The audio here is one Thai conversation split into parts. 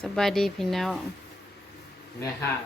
สบายดีพี่น้องในห้าง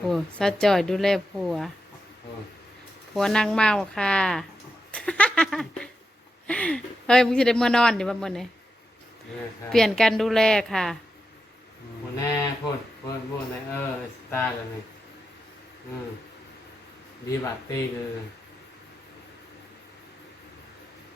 โอ้สะจอยดูแลผัว ผัวนั่งเมาค่ะ เฮ้ยมึงจะได้เมื่อนอนดิว่ามื่อนี้เปลี่ยนการดูแลค่ะหัวแน่พูดพูดพูดในเออสตาร์กันเลยอืมดีบัตตีเลย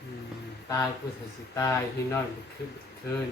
อืมตายผู้เสียสิตายที่นอนขึ้นคืน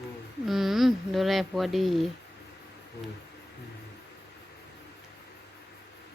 อืมอืมดูแลผัวดีอืมอืม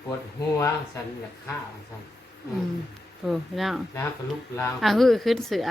ปวดหัวสันอยากฆ่าสันอืมโอ้พี่น้องแล้วก็ลุกลามอะฮือขึ้นเสือ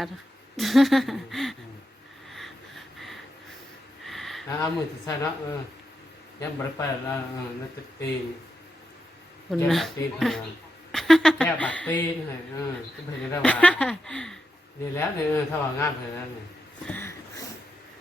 แล้วเอามือที่ใส่เนาะเออยังบริไปแล้วเออน่าจะตีนคุณแก้นะบัตรตีนให้มันแก้บัตรตีนให้เออก็เป็นได้ว่านี่แล้วเนี่ยเออถ้าว่างานเท่านั้นเนี่ย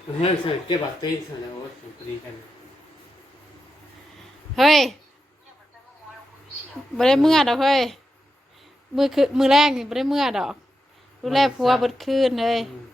เฮ้ยใส่แก้บัตรตีนใส่แล้วโอ้ยสมปรีกันเฮ้ยบ่ได้เมื่อดอกเฮ้ย มือคือมือแรกนี่บ่ได้เมื่อดอก ดูแลผัวเบดคืนเลยอืม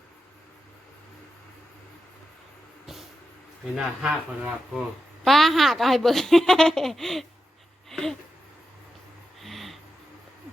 นี่น่าห้าคนว่ากูป้าหักเอาให้เบิก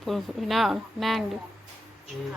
พูดพี่น้องนั่งดู อืม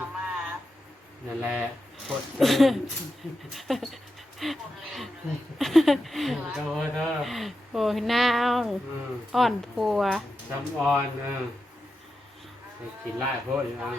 นั่นแหละกดเกิน โดนเนาะโอ้ยน้องอืมอ่อนผัว จำอ่อนเออไปกินไล่โพดอยู่อะ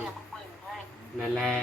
นั่นแหละ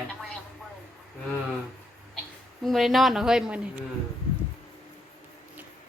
เออมึงไม่ได้นอนเหรอเฮ้ยมึงนี่อืม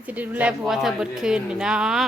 จะได้ดูแลผัวเธอเบดคืนพี่น้อง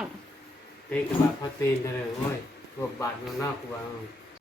ตีกระบะพอตีนเธอเลยโอ้ยตัวบาดมันนอกกูว่า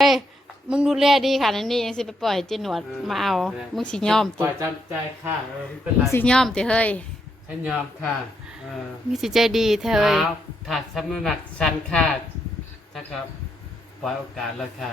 เฮ้ย มึงดูแลดีค่ะนั่นนี่ยังสิไปปล่อยให้เจนหนวดมาเอา มึงสิยอมปล่ติอยจำใจค่ะเออไม่เป็นมึไรงสิยอมติเฮ้ยฉันยอมค่ะเออมึงสิใจดีเธอเฮ้ยเอาถ้าสำนักฉันค่ะถ้าครับปล่อยโอกาสแล้วค่ะ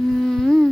อืม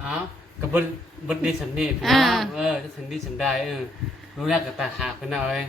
เอ้าวกับบนบนดีสันนี่พี่น้องเออจะสันดีสันได้เออรู้แล้วกับตาหาเพื่อนเอาไว้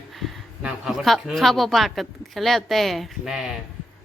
นางพาบัดเขาคืนเขาบอกปากกับเขาแล้วแต่แน่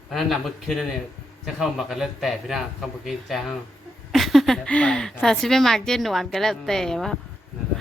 เพราะฉะนั้นนำบัดคืนนั่นเอง จะเข้ามากันแล้วแต่พี่น้องเข้ามากินใจเฮาแล้วไปคถ้ารับสิไปมากเจนหนวดก็แล้วแต่ว่านั่นแหละ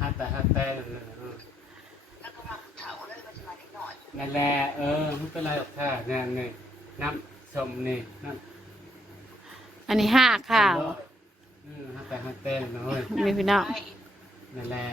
ฮัตแต่ฮัตแต่นั่นแหละเออนั่นแหละเออไม่เป็นไรหรอกค่ะเนี่ยนี่น้ำส้มนี่น้ำอันนี้ห้าข้าวอืมฮัตแต่ฮัตแต่นะเว้ยมีพี่น้องนั่นแหละ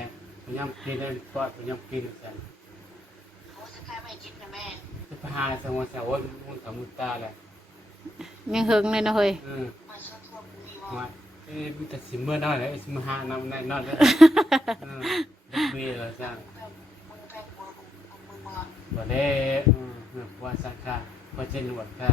พยายามกินเลยปอดพยายามกินกันจะพาสงวนสาวน์มันทำมุตตาแหละ ยังหึงเลยนะเฮ้ยอืมว่าเอ้ยมันจะสิเมื่อน้อยเลยสิมาหานำแน่นอนเลยอืมเด็กเวียแล้วจ้าบ่ได้อืมว่าสักค่ะว่าเจนหนวดค่ะ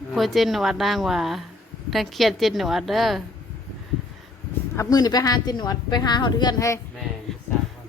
อืมพวเจนหนวดด่างว่าถ้าเครียดเจนหนวดเด้อเอามือนี่ไปหาเจนหนวดไปหาเขาเทือนให้ แม่สามคน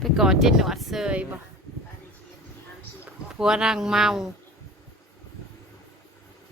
ไปกอดเจนหนวดเซยบ่ผัวนั่งเมา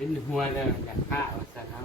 เป็นหัวเลยอยากฆ่าว่าสักครับ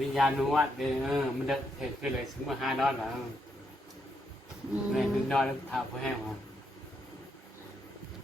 วิญญาณนวดเด้อเออมันเด็กเห็นขึ้นเลยสิมาหานอนแล้วอืมแม่นึกนอนแล้วเท้าพอแห้งมา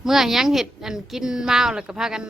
เมื่อยังเห็ดอันกินเมาแล้วก็พากัน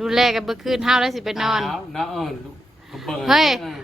ดูแลกันเมื่อคืนเฮาแล้วสิไปนอนเาเนาะเออลูกก็เบิ่งเฮ้ยออ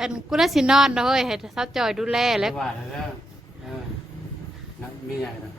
อันกูน่าสินอนเด้อเฮ้ยให้เซาจอยดูแลแล้วว่าแล้วเด้อเออนักมีใหญ่นะ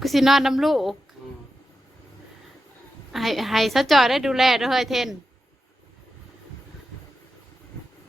กูสินอนน้ำลูกอืมให้ให้เซาจอยได้ดูแลเด้อเฮ้ยเทน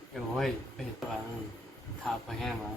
เอ้ยโอ้ยไปเห็นตัวเออเท้าพอแห้งแล้ว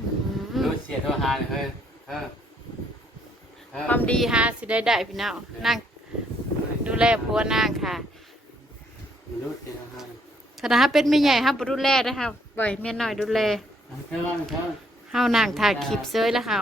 อืมรู้เสียตัวหาเลยเฮ้ยเออเออความดีฮะสิได้ได้พี่น้องนั่งดูแลผัวนางค่ะรู้เสียตัวหาถ้าหาเป็นไม่ใหญ่ครับดูแลนะครับปล่อยเมียน้อยดูแลเอา เท่านั้นเท่านั้นเฮานางถ่ายคลิปเซยแล้วเฮา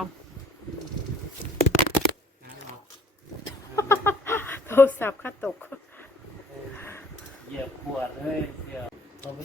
เอาออกโทรศัพท์ข้าตก เหยียบขวดเลยเสีย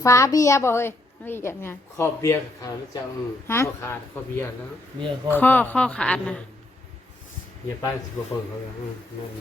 ฟ้าเบียร์บ่เฮ้ยเฮ้ยอย่างไงขอบเบียร์ขาดแล้วจะอืมฮะ ข้อขาดข้อเบียร์แล้วเนี่ยข้อข้อขาดนะเหยียบป้ายสิบกว่าเปิงเขาเลยอืมนั่น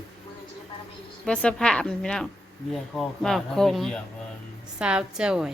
เบอร์สภาพมันพี่น้องเนี่ยข้อบ่ขาคถ้างไปเหยียบมันสาวเจ้ย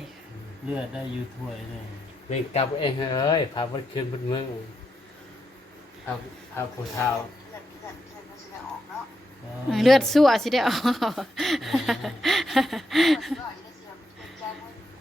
เลือดได้อยูถ้วยเลย เล่นกลับเองเอ้ยพาบนคืนบนเมืองพาพาผู้เท้าเลือดสั่วสิได้ออก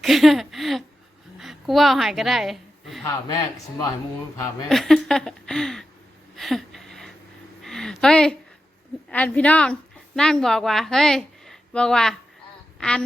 เกูว่าหายก็ได้มันพาแม่ฉันบอกให้มึงมันพาแม่เฮ้ยอันพี่น้องนั่งบอกว่า เฮ้ย บอกว่า อัน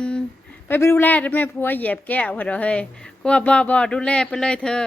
ไปไปดูแลได้ไหมผัวเหยียบแก้วพอดเฮ้ยกูว่าบอบอดูแลไปเลยเธอ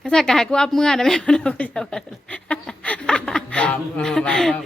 ก็ถ้ากายกูเอาเมื่อได้ไหมพอดกูจะว่าบาปเออบาป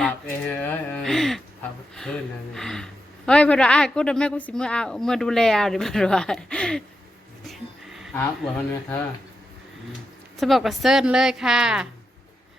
บาปเอ้ยเออพาขึ้นนะเนี่ยเฮ้ยพอดอ้ายกูทำไมกูสิเมื่อเอาเมื่อดูแลเอาดิพอดว่าอ้าวบวชมันเนี่ยเธอจะบอกกับเซิร์นเลยค่ะ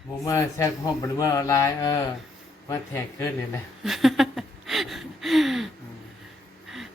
มึงมาแทรกห้องบนเมื่อออนไลน์เออมาแทกขึ้นเนี่ยนะ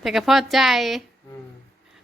แต่ก็พอใจอืม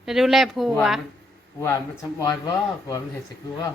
จะดูแลผัว มันว่ามันสมอยบ่กว่ามันเห็นสกูว่า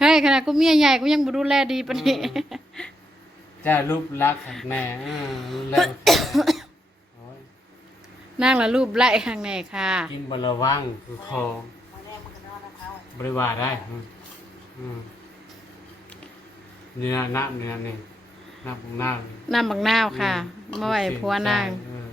เฮ้ยขนาดกูเมียใหญ่กูยังบ่ดูแลดีปานนี้ จ้ารูปลักษณ์ข้างแน่เออรูปแรกโอ้ยนั่งละรูปไล่ข้างในค่ะ กินบระวังคือคองบริวารได้อืมอืมนี่นะน้ำนี่นะนี่ น้ำของน้ำน้ำบักนาวค่ะมาไหวผัวนาง เออ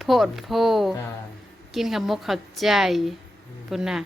โพดโพใช่กินขมกเข้าใจอืมปุ่นน่ะ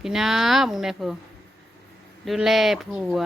พี่น้องมึงได้ผัวดูแลผัว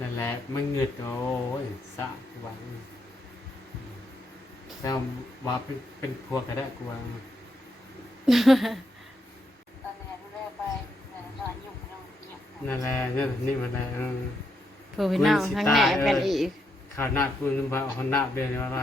นั่นแหละมันเงืดโอ้ยสะกวางแต่ว่าเป็นเป็นพวกก็ได้กวางนั่นแหละนี่นี่มันแหละเออ ผัวพี่น้องเว้นสิทั้งตายแหน่กันเอออีอีกขาดหน้ากูนึกว่าเอาหน้าเดือนอะไร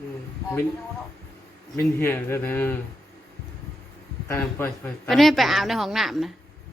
อืมมินมินเหี่ยวเลยนะตามไปไปไปนี่ไปอาบในห้องน้ำนะ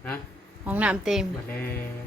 นะห้องน้ำเต็มมาแล้ว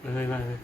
เอ้ยมาเลย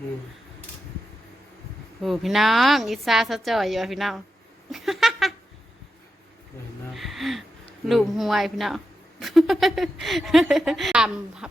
อืมผัวพี่น้องอิซาซะจ่อยอยู่ว่ะพี่น้องเออนะลูกหวยพี่น้อง ห้าม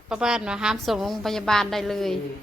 ประมาณว่าห้ามส่งโรงพยาบาลได้เลยอืม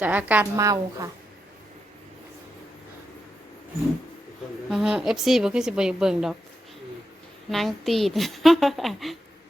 จากอาการเมาค่ะเอฟซีบอกคือสิบเบิ่งดอกอืมนางตีด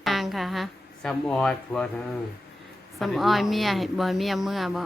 นางค่ะฮะซ้ำออยผัวนะเออสำออยเมียให้บ่ให้เมียเมื่อบ่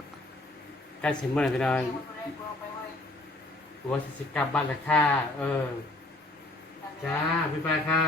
ใกล้สิเมื่อไหร่ไปได้ว่าสิกลับบ้านละค่ะ เออ จ้าพี่ไปค่ะ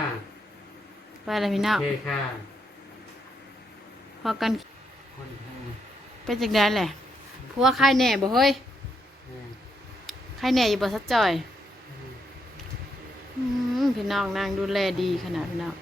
ไปเลยพี่น้โอองเคค่ะพอกันคนเออเป็นจังไดแหละผัวใครแหน่บ่เฮ้ยเออใครแหน่อยู่บ่ซัดจ่อยอืมอืมพี่น้องนางดูแลดีขนาดพี่น้อง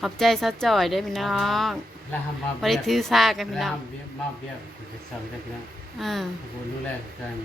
ขอบใจซัดจ่อยเด้อพี่น้องแล้วทำมาบ่ได้ถือซากันพี่น้องแล้วทำเบี้ยมาเบี้ยคุณจะสั่งได้พี่น้องอ่าขอบคุณดูแลกัน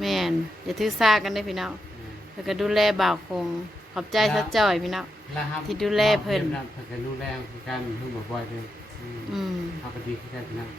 แม่นอย่าถือซากันเด้อพี่น้องเออแล้วก็ดูแลบ่าวคง ขอบใจซัดจ่อยพี่น้องแล้วทำที่ดูแลเพิ่นมาบี้ยเพิ่นก็ดูแลคือกันเพิ่นบอกบ่อยเลยอืมอืมเขาก็ดีคือกันพี่น้อง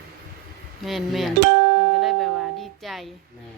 แม่นแม่นเพิ่นก็ได้แบบว่าดีใจแม่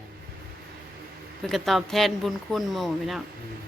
เพิ่นก็ตอบแทนบุญคุณหมู่พี่น้องอืม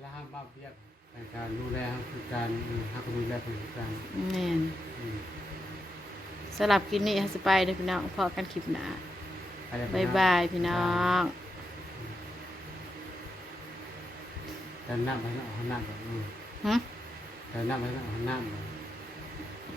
แล้วทำมาเบี้ยในการดูแลคือการอืมเขาก็ดูแลเพิ่นคือกันแม่นอืมสำหรับคลิปนี้ฮัสไปเด้อพี่น้องพอกันคลิปหน้าไปเลยบ๊ายบายพี่น้อง แต่น้ำไปน้ำเอาน้ำแบบอืมหึแต่น้ำไปน้ำเอาน้ำแบบ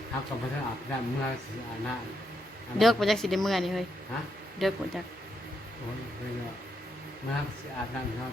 เขาก็บ่ทันอาบน้ำเมื่อสีอาบน้ำเด็กมาจากสิเดเมื่อนี่เฮ้ยฮะเด็กมาจากโอ้ยเฮ้ยเนาะเมื่อสีอาบน้ำครับ